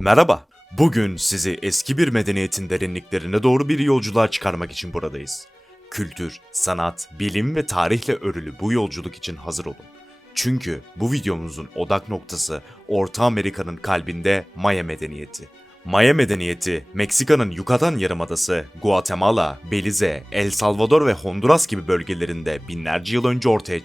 Merhaba. Bugün sizi eski bir medeniyetin derinliklerine doğru bir yolculuğa çıkarmak için buradayız. Kültür, sanat, bilim ve tarihle örülü bu yolculuk için hazır olun. Çünkü bu videomuzun odak noktası Orta Amerika'nın kalbinde Maya medeniyeti. Maya medeniyeti, Meksika'nın Yucatan Yarımadası, Guatemala, Belize, El Salvador ve Honduras gibi bölgelerinde binlerce yıl önce ortaya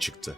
çıktı.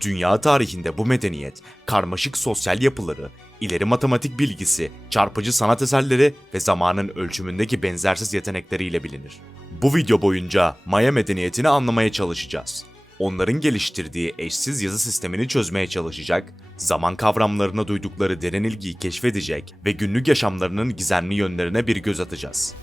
Dünya tarihinde bu medeniyet, karmaşık sosyal yapıları, ileri matematik bilgisi, çarpıcı sanat eserleri ve zamanın ölçümündeki benzersiz yetenekleriyle bilinir. Bu video boyunca Maya medeniyetini anlamaya çalışacağız. Onların geliştirdiği eşsiz yazı sistemini çözmeye çalışacak, zaman kavramlarına duydukları derin ilgiyi keşfedecek ve günlük yaşamlarının gizemli yönlerine bir göz atacağız.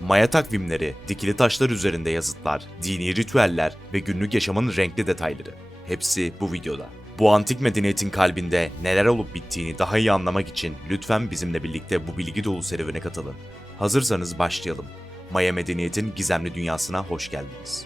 Maya takvimleri, dikili taşlar üzerinde yazıtlar, dini ritüeller ve günlük yaşamın renkli detayları. Hepsi bu videoda. Bu antik medeniyetin kalbinde neler olup bittiğini daha iyi anlamak için lütfen bizimle birlikte bu bilgi dolu serüvene katılın. Hazırsanız başlayalım. Maya medeniyetin gizemli dünyasına hoş geldiniz.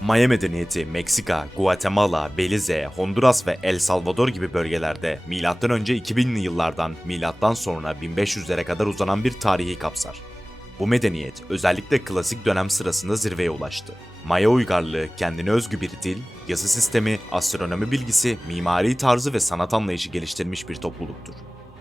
Maya medeniyeti Meksika, Guatemala, Belize, Honduras ve El Salvador gibi bölgelerde M.Ö. 2000'li yıllardan M.Ö. sonra 1500'lere kadar uzanan bir tarihi kapsar. Bu medeniyet özellikle klasik dönem sırasında zirveye ulaştı. Maya uygarlığı kendine özgü bir dil, yazı sistemi, astronomi bilgisi, mimari tarzı ve sanat anlayışı geliştirmiş bir topluluktur.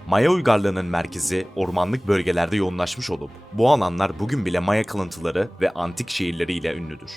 Maya uygarlığının merkezi ormanlık bölgelerde yoğunlaşmış olup bu alanlar bugün bile Maya kalıntıları ve antik şehirleriyle ünlüdür.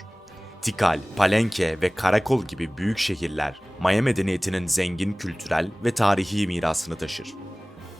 Tikal, Palenque ve Karakol gibi büyük şehirler Maya medeniyetinin zengin kültürel ve tarihi mirasını taşır.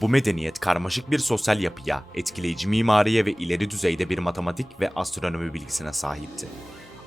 Bu medeniyet karmaşık bir sosyal yapıya, etkileyici mimariye ve ileri düzeyde bir matematik ve astronomi bilgisine sahipti.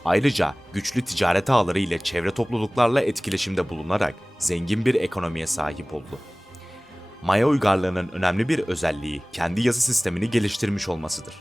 Ayrıca güçlü ticaret ağları ile çevre topluluklarla etkileşimde bulunarak zengin bir ekonomiye sahip oldu. Maya uygarlığının önemli bir özelliği kendi yazı sistemini geliştirmiş olmasıdır.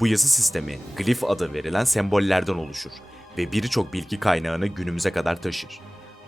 Bu yazı sistemi glif adı verilen sembollerden oluşur ve birçok bilgi kaynağını günümüze kadar taşır.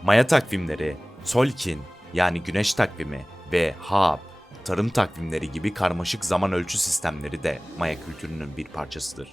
Maya takvimleri, Solkin yani güneş takvimi ve Haab, tarım takvimleri gibi karmaşık zaman ölçü sistemleri de Maya kültürünün bir parçasıdır.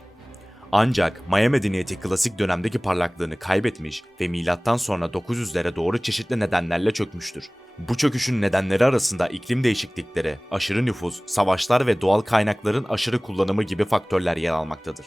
Ancak Maya medeniyeti klasik dönemdeki parlaklığını kaybetmiş ve milattan sonra 900'lere doğru çeşitli nedenlerle çökmüştür. Bu çöküşün nedenleri arasında iklim değişiklikleri, aşırı nüfus, savaşlar ve doğal kaynakların aşırı kullanımı gibi faktörler yer almaktadır.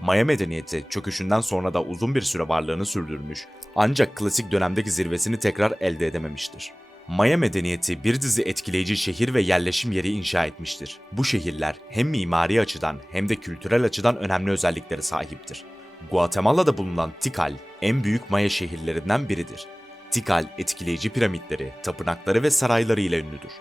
Maya medeniyeti çöküşünden sonra da uzun bir süre varlığını sürdürmüş ancak klasik dönemdeki zirvesini tekrar elde edememiştir. Maya medeniyeti bir dizi etkileyici şehir ve yerleşim yeri inşa etmiştir. Bu şehirler hem mimari açıdan hem de kültürel açıdan önemli özelliklere sahiptir. Guatemala'da bulunan Tikal en büyük Maya şehirlerinden biridir. Tikal etkileyici piramitleri, tapınakları ve sarayları ile ünlüdür.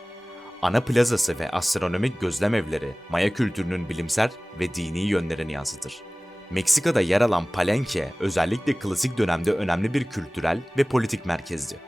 Ana plazası ve astronomik gözlem evleri Maya kültürünün bilimsel ve dini yönlerini yansıtır. Meksika'da yer alan Palenque özellikle klasik dönemde önemli bir kültürel ve politik merkezdi.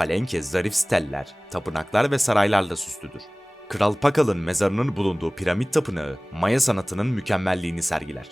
Palenque zarif steller, tapınaklar ve saraylarla süslüdür. Kral Pakal'ın mezarının bulunduğu piramit tapınağı Maya sanatının mükemmelliğini sergiler.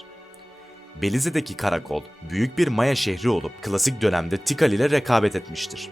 Belize'deki karakol büyük bir Maya şehri olup klasik dönemde Tikal ile rekabet etmiştir.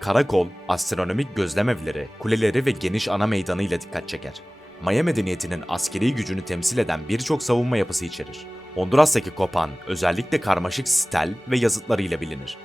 Karakol, astronomik gözlem evleri, kuleleri ve geniş ana meydanı ile dikkat çeker. Maya medeniyetinin askeri gücünü temsil eden birçok savunma yapısı içerir. Honduras'taki Kopan özellikle karmaşık stel ve yazıtlarıyla bilinir.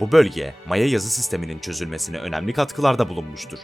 Bu bölge Maya yazı sisteminin çözülmesine önemli katkılarda bulunmuştur.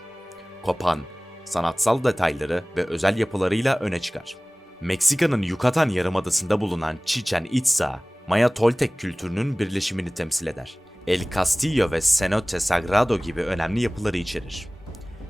Kopan, sanatsal detayları ve özel yapılarıyla öne çıkar. Meksika'nın Yucatan Yarımadası'nda bulunan Chichen Itza, Maya Toltek kültürünün birleşimini temsil eder. El Castillo ve Cenote Sagrado gibi önemli yapıları içerir.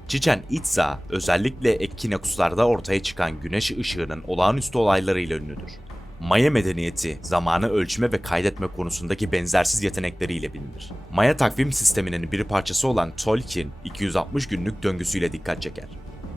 Chichen Itza özellikle ekinokslarda ortaya çıkan güneş ışığının olağanüstü olaylarıyla ünlüdür. Maya medeniyeti zamanı ölçme ve kaydetme konusundaki benzersiz yetenekleriyle bilinir. Maya takvim sisteminin bir parçası olan Tolkien 260 günlük döngüsüyle dikkat çeker.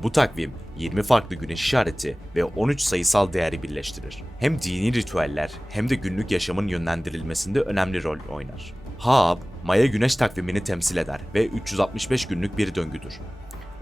Bu takvim 20 farklı güneş işareti ve 13 sayısal değeri birleştirir. Hem dini ritüeller hem de günlük yaşamın yönlendirilmesinde önemli rol oynar. Haab, Maya güneş takvimini temsil eder ve 365 günlük bir döngüdür.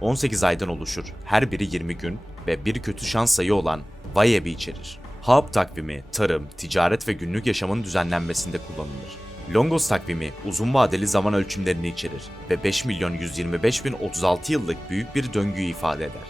18 aydan oluşur, her biri 20 gün ve bir kötü şans sayı olan Vayeb'i içerir. Haab takvimi, tarım, ticaret ve günlük yaşamın düzenlenmesinde kullanılır. Longos takvimi uzun vadeli zaman ölçümlerini içerir ve 5 milyon 125 bin 36 yıllık büyük bir döngüyü ifade eder.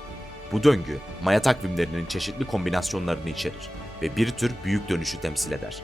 Bu döngü, Maya takvimlerinin çeşitli kombinasyonlarını içerir ve bir tür büyük dönüşü temsil eder.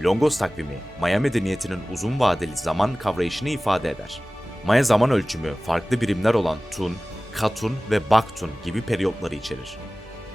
Longos takvimi, Maya medeniyetinin uzun vadeli zaman kavrayışını ifade eder. Maya zaman ölçümü farklı birimler olan Tun, Katun ve Baktun gibi periyotları içerir.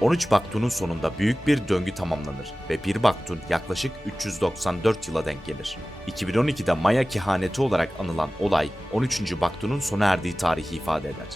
13 Baktun'un sonunda büyük bir döngü tamamlanır ve bir Baktun yaklaşık 394 yıla denk gelir. 2012'de Maya kehaneti olarak anılan olay 13. Baktun'un sona erdiği tarihi ifade eder.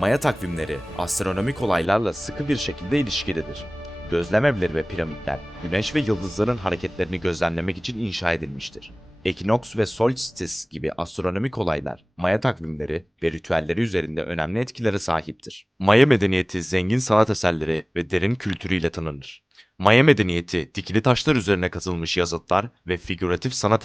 Maya takvimleri astronomik olaylarla sıkı bir şekilde ilişkilidir. Gözlem evleri ve piramitler, güneş ve yıldızların hareketlerini gözlemlemek için inşa edilmiştir. Ekinoks ve solstice gibi astronomik olaylar, Maya takvimleri ve ritüelleri üzerinde önemli etkilere sahiptir. Maya medeniyeti zengin sanat eserleri ve derin kültürüyle tanınır. Maya medeniyeti dikili taşlar üzerine kazılmış yazıtlar ve figüratif sanat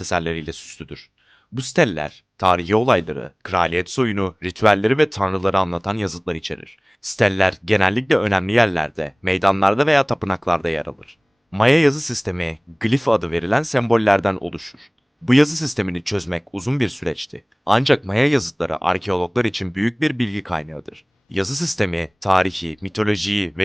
eserleriyle süslüdür. Bu steller, tarihi olayları, kraliyet soyunu, ritüelleri ve tanrıları anlatan yazıtlar içerir. Steller genellikle önemli yerlerde, meydanlarda veya tapınaklarda yer alır. Maya yazı sistemi, glif adı verilen sembollerden oluşur. Bu yazı sistemini çözmek uzun bir süreçti. Ancak Maya yazıtları arkeologlar için büyük bir bilgi kaynağıdır. Yazı sistemi, tarihi, mitolojiyi ve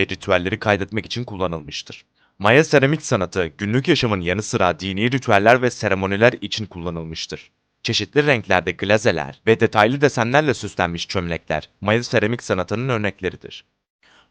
ritüelleri kaydetmek için kullanılmıştır. Maya seramik sanatı günlük yaşamın yanı sıra dini ritüeller ve seremoniler için kullanılmıştır. Çeşitli renklerde glazeler ve detaylı desenlerle süslenmiş çömlekler Maya seramik sanatının örnekleridir.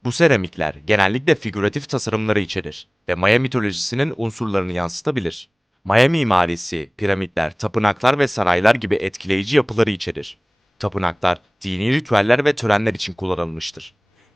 Bu seramikler genellikle figüratif tasarımları içerir ve Maya mitolojisinin unsurlarını yansıtabilir. Maya mimarisi, piramitler, tapınaklar ve saraylar gibi etkileyici yapıları içerir. Tapınaklar, dini ritüeller ve törenler için kullanılmıştır.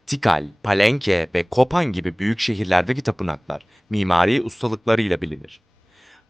Tikal, Palenque ve Kopan gibi büyük şehirlerdeki tapınaklar mimari ustalıklarıyla bilinir.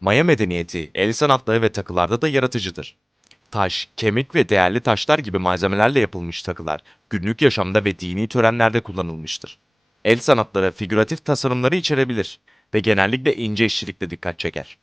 Maya medeniyeti el sanatları ve takılarda da yaratıcıdır. Taş, kemik ve değerli taşlar gibi malzemelerle yapılmış takılar günlük yaşamda ve dini törenlerde kullanılmıştır. El sanatları figüratif tasarımları içerebilir ve genellikle ince işçilikle dikkat çeker.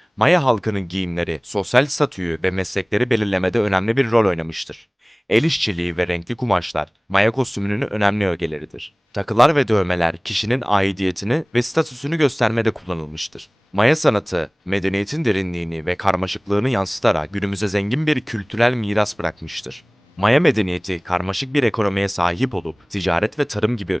Maya halkının giyimleri, sosyal statüyü ve meslekleri belirlemede önemli bir rol oynamıştır. El işçiliği ve renkli kumaşlar Maya kostümünün önemli ögeleridir. Takılar ve dövmeler kişinin aidiyetini ve statüsünü göstermede kullanılmıştır. Maya sanatı, medeniyetin derinliğini ve karmaşıklığını yansıtarak günümüze zengin bir kültürel miras bırakmıştır. Maya medeniyeti karmaşık bir ekonomiye sahip olup ticaret ve tarım gibi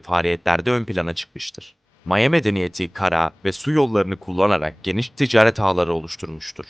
faaliyetlerde ön plana çıkmıştır. Maya medeniyeti kara ve su yollarını kullanarak geniş ticaret ağları oluşturmuştur.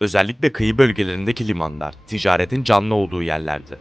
Özellikle kıyı bölgelerindeki limanlar ticaretin canlı olduğu yerlerdi.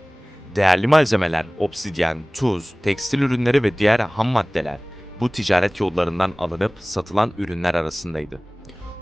Değerli malzemeler, obsidyen, tuz, tekstil ürünleri ve diğer ham maddeler bu ticaret yollarından alınıp satılan ürünler arasındaydı.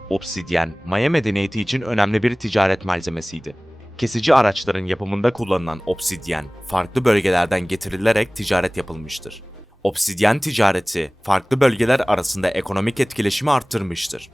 Obsidyen, Maya medeniyeti için önemli bir ticaret malzemesiydi. Kesici araçların yapımında kullanılan obsidyen, farklı bölgelerden getirilerek ticaret yapılmıştır. Obsidyen ticareti, farklı bölgeler arasında ekonomik etkileşimi arttırmıştır.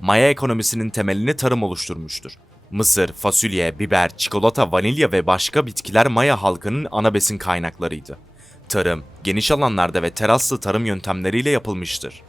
Maya ekonomisinin temelini tarım oluşturmuştur. Mısır, fasulye, biber, çikolata, vanilya ve başka bitkiler Maya halkının ana besin kaynaklarıydı. Tarım, geniş alanlarda ve teraslı tarım yöntemleriyle yapılmıştır.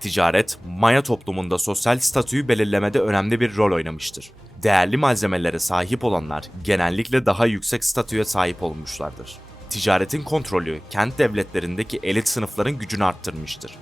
Ticaret, Maya toplumunda sosyal statüyü belirlemede önemli bir rol oynamıştır. Değerli malzemelere sahip olanlar genellikle daha yüksek statüye sahip olmuşlardır. Ticaretin kontrolü kent devletlerindeki elit sınıfların gücünü arttırmıştır.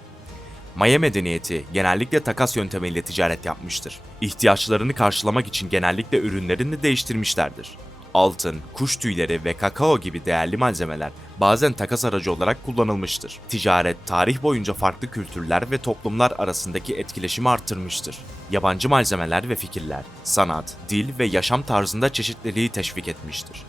Maya medeniyeti genellikle takas yöntemiyle ticaret yapmıştır. İhtiyaçlarını karşılamak için genellikle ürünlerini değiştirmişlerdir. Altın, kuş tüyleri ve kakao gibi değerli malzemeler bazen takas aracı olarak kullanılmıştır. Ticaret, tarih boyunca farklı kültürler ve toplumlar arasındaki etkileşimi arttırmıştır. Yabancı malzemeler ve fikirler, sanat, dil ve yaşam tarzında çeşitliliği teşvik etmiştir.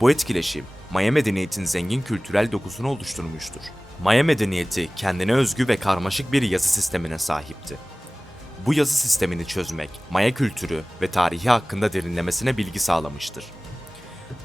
Bu etkileşim, Maya medeniyetin zengin kültürel dokusunu oluşturmuştur. Maya medeniyeti kendine özgü ve karmaşık bir yazı sistemine sahipti. Bu yazı sistemini çözmek, Maya kültürü ve tarihi hakkında derinlemesine bilgi sağlamıştır.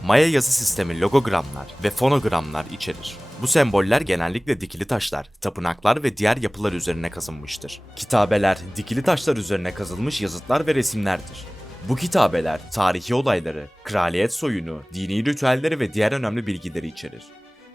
Maya yazı sistemi logogramlar ve fonogramlar içerir. Bu semboller genellikle dikili taşlar, tapınaklar ve diğer yapılar üzerine kazınmıştır. Kitabeler, dikili taşlar üzerine kazılmış yazıtlar ve resimlerdir. Bu kitabeler tarihi olayları, kraliyet soyunu, dini ritüelleri ve diğer önemli bilgileri içerir.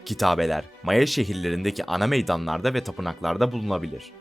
Kitabeler, Maya şehirlerindeki ana meydanlarda ve tapınaklarda bulunabilir.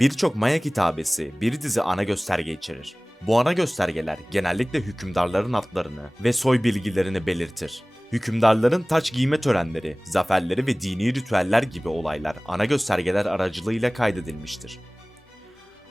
Birçok Maya kitabesi bir dizi ana gösterge içerir. Bu ana göstergeler genellikle hükümdarların adlarını ve soy bilgilerini belirtir. Hükümdarların taç giyme törenleri, zaferleri ve dini ritüeller gibi olaylar ana göstergeler aracılığıyla kaydedilmiştir.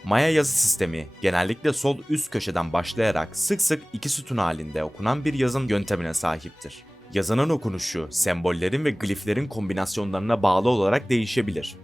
Maya yazı sistemi genellikle sol üst köşeden başlayarak sık sık iki sütun halinde okunan bir yazım yöntemine sahiptir. Yazının okunuşu, sembollerin ve gliflerin kombinasyonlarına bağlı olarak değişebilir.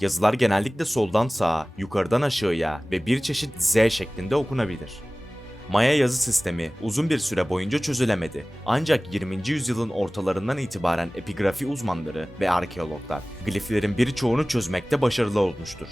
Yazılar genellikle soldan sağa, yukarıdan aşağıya ve bir çeşit Z şeklinde okunabilir. Maya yazı sistemi uzun bir süre boyunca çözülemedi. Ancak 20. yüzyılın ortalarından itibaren epigrafi uzmanları ve arkeologlar gliflerin birçoğunu çözmekte başarılı olmuştur.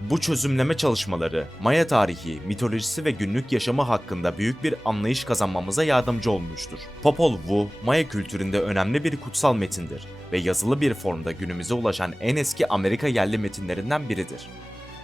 Bu çözümleme çalışmaları Maya tarihi, mitolojisi ve günlük yaşamı hakkında büyük bir anlayış kazanmamıza yardımcı olmuştur. Popol Vuh, Maya kültüründe önemli bir kutsal metindir ve yazılı bir formda günümüze ulaşan en eski Amerika yerli metinlerinden biridir.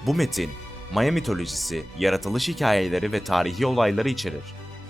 Bu metin, Maya mitolojisi, yaratılış hikayeleri ve tarihi olayları içerir.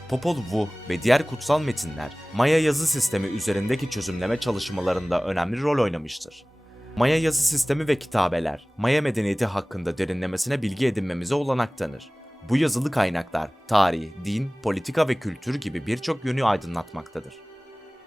Popol Vuh ve diğer kutsal metinler, Maya yazı sistemi üzerindeki çözümleme çalışmalarında önemli rol oynamıştır. Maya yazı sistemi ve kitabeler, Maya medeniyeti hakkında derinlemesine bilgi edinmemize olanak tanır. Bu yazılı kaynaklar, tarih, din, politika ve kültür gibi birçok yönü aydınlatmaktadır.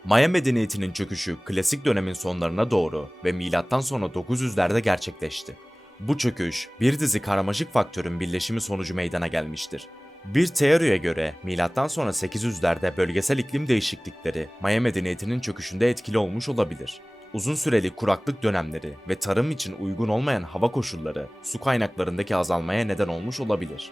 Maya medeniyetinin çöküşü klasik dönemin sonlarına doğru ve milattan sonra 900'lerde gerçekleşti. Bu çöküş bir dizi karmaşık faktörün birleşimi sonucu meydana gelmiştir. Bir teoriye göre milattan sonra 800'lerde bölgesel iklim değişiklikleri Maya medeniyetinin çöküşünde etkili olmuş olabilir. Uzun süreli kuraklık dönemleri ve tarım için uygun olmayan hava koşulları su kaynaklarındaki azalmaya neden olmuş olabilir.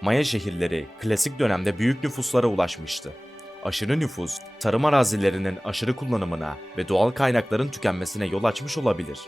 Maya şehirleri klasik dönemde büyük nüfuslara ulaşmıştı. Aşırı nüfus, tarım arazilerinin aşırı kullanımına ve doğal kaynakların tükenmesine yol açmış olabilir.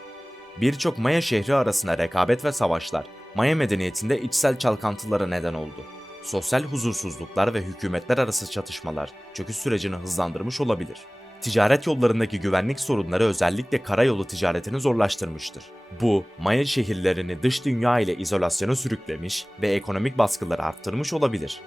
Birçok Maya şehri arasında rekabet ve savaşlar Maya medeniyetinde içsel çalkantılara neden oldu. Sosyal huzursuzluklar ve hükümetler arası çatışmalar çöküş sürecini hızlandırmış olabilir. Ticaret yollarındaki güvenlik sorunları özellikle karayolu ticaretini zorlaştırmıştır. Bu, Maya şehirlerini dış dünya ile izolasyona sürüklemiş ve ekonomik baskıları arttırmış olabilir.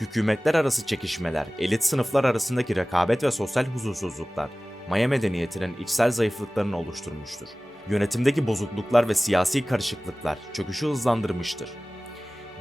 Hükümetler arası çekişmeler, elit sınıflar arasındaki rekabet ve sosyal huzursuzluklar Maya medeniyetinin içsel zayıflıklarını oluşturmuştur. Yönetimdeki bozukluklar ve siyasi karışıklıklar çöküşü hızlandırmıştır.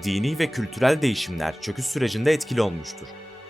Dini ve kültürel değişimler çöküş sürecinde etkili olmuştur.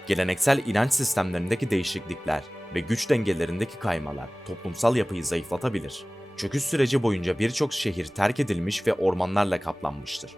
Geleneksel inanç sistemlerindeki değişiklikler ve güç dengelerindeki kaymalar toplumsal yapıyı zayıflatabilir. Çöküş süreci boyunca birçok şehir terk edilmiş ve ormanlarla kaplanmıştır.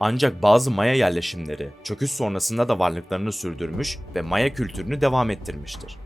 Ancak bazı Maya yerleşimleri çöküş sonrasında da varlıklarını sürdürmüş ve Maya kültürünü devam ettirmiştir.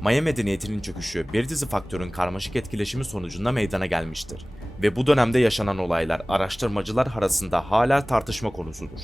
Maya medeniyetinin çöküşü bir dizi faktörün karmaşık etkileşimi sonucunda meydana gelmiştir ve bu dönemde yaşanan olaylar araştırmacılar arasında hala tartışma konusudur.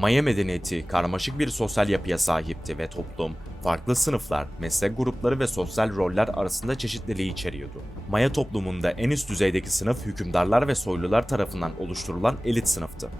Maya medeniyeti karmaşık bir sosyal yapıya sahipti ve toplum, farklı sınıflar, meslek grupları ve sosyal roller arasında çeşitliliği içeriyordu. Maya toplumunda en üst düzeydeki sınıf hükümdarlar ve soylular tarafından oluşturulan elit sınıftı.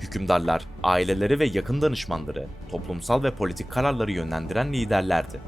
Hükümdarlar, aileleri ve yakın danışmanları, toplumsal ve politik kararları yönlendiren liderlerdi.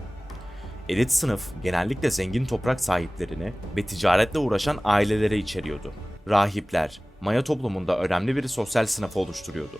Elit sınıf genellikle zengin toprak sahiplerini ve ticaretle uğraşan aileleri içeriyordu. Rahipler, Maya toplumunda önemli bir sosyal sınıf oluşturuyordu.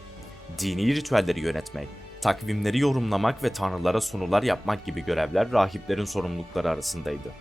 Dini ritüelleri yönetmek, takvimleri yorumlamak ve tanrılara sunular yapmak gibi görevler rahiplerin sorumlulukları arasındaydı.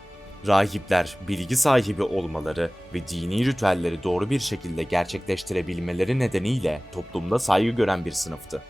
Rahipler bilgi sahibi olmaları ve dini ritüelleri doğru bir şekilde gerçekleştirebilmeleri nedeniyle toplumda saygı gören bir sınıftı.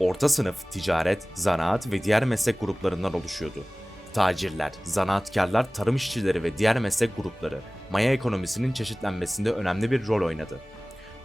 Orta sınıf ticaret, zanaat ve diğer meslek gruplarından oluşuyordu. Tacirler, zanaatkarlar, tarım işçileri ve diğer meslek grupları Maya ekonomisinin çeşitlenmesinde önemli bir rol oynadı.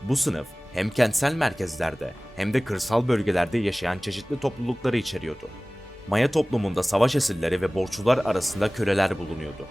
Bu sınıf hem kentsel merkezlerde hem de kırsal bölgelerde yaşayan çeşitli toplulukları içeriyordu. Maya toplumunda savaş esirleri ve borçlular arasında köleler bulunuyordu.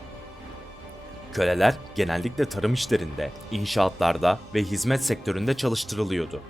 Köleler genellikle tarım işlerinde, inşaatlarda ve hizmet sektöründe çalıştırılıyordu.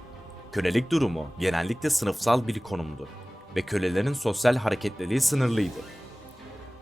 Kölelik durumu genellikle sınıfsal bir konumdu ve kölelerin sosyal hareketliliği sınırlıydı.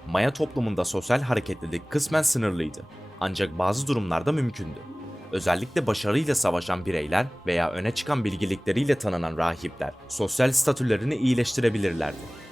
Maya toplumunda sosyal hareketlilik kısmen sınırlıydı ancak bazı durumlarda mümkündü. Özellikle başarıyla savaşan bireyler veya öne çıkan bilgilikleriyle tanınan rahipler sosyal statülerini iyileştirebilirlerdi.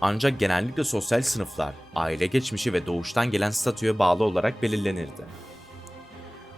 Ancak genellikle sosyal sınıflar, aile geçmişi ve doğuştan gelen statüye bağlı olarak belirlenirdi.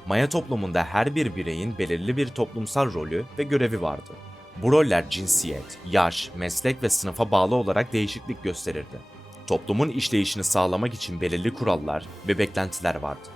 Maya toplumunda her bir bireyin belirli bir toplumsal rolü ve görevi vardı. Bu roller cinsiyet, yaş, meslek ve sınıfa bağlı olarak değişiklik gösterirdi. Toplumun işleyişini sağlamak için belirli kurallar ve beklentiler vardı.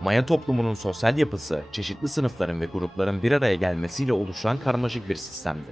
Maya toplumunun sosyal yapısı, çeşitli sınıfların ve grupların bir araya gelmesiyle oluşan karmaşık bir sistemdi.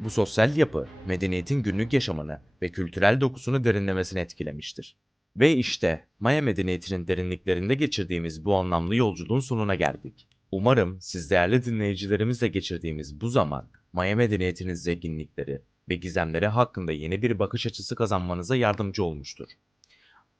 Bu sosyal yapı, medeniyetin günlük yaşamını ve kültürel dokusunu derinlemesine etkilemiştir. Ve işte Maya medeniyetinin derinliklerinde geçirdiğimiz bu anlamlı yolculuğun sonuna geldik. Umarım siz değerli dinleyicilerimizle geçirdiğimiz bu zaman Maya medeniyetinin zenginlikleri ve gizemleri hakkında yeni bir bakış açısı kazanmanıza yardımcı olmuştur.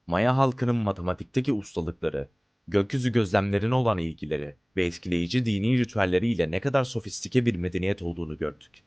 Maya halkının matematikteki ustalıkları, gökyüzü gözlemlerine olan ilgileri ve etkileyici dini ritüelleriyle ne kadar sofistike bir medeniyet olduğunu gördük.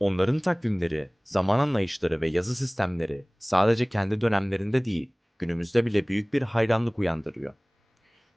Onların takvimleri, zaman anlayışları ve yazı sistemleri sadece kendi dönemlerinde değil, günümüzde bile büyük bir hayranlık uyandırıyor.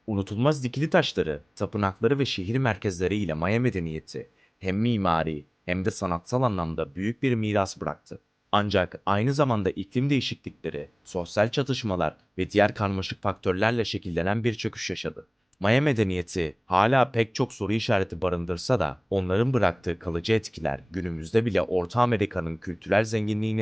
Unutulmaz dikili taşları, tapınakları ve şehir merkezleri ile Maya medeniyeti hem mimari hem de sanatsal anlamda büyük bir miras bıraktı. Ancak aynı zamanda iklim değişiklikleri, sosyal çatışmalar ve diğer karmaşık faktörlerle şekillenen bir çöküş yaşadı. Maya medeniyeti hala pek çok soru işareti barındırsa da onların bıraktığı kalıcı etkiler günümüzde bile Orta Amerika'nın kültürel zenginliğini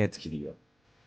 etkiliyor.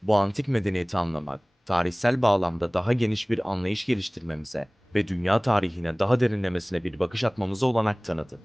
Bu antik medeniyeti anlamak, tarihsel bağlamda daha geniş bir anlayış geliştirmemize ve dünya tarihine daha derinlemesine bir bakış atmamıza olanak tanıdı.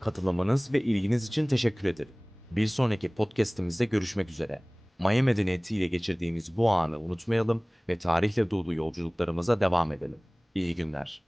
Katılımınız ve ilginiz için teşekkür ederim. Bir sonraki podcast'imizde görüşmek üzere. Maya medeniyeti ile geçirdiğimiz bu anı unutmayalım ve tarihle dolu yolculuklarımıza devam edelim. İyi günler.